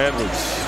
Edwards.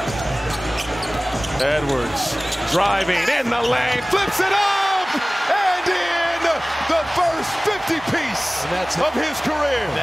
Edwards driving in the lane, flips it up, and in the first 50 piece of his career.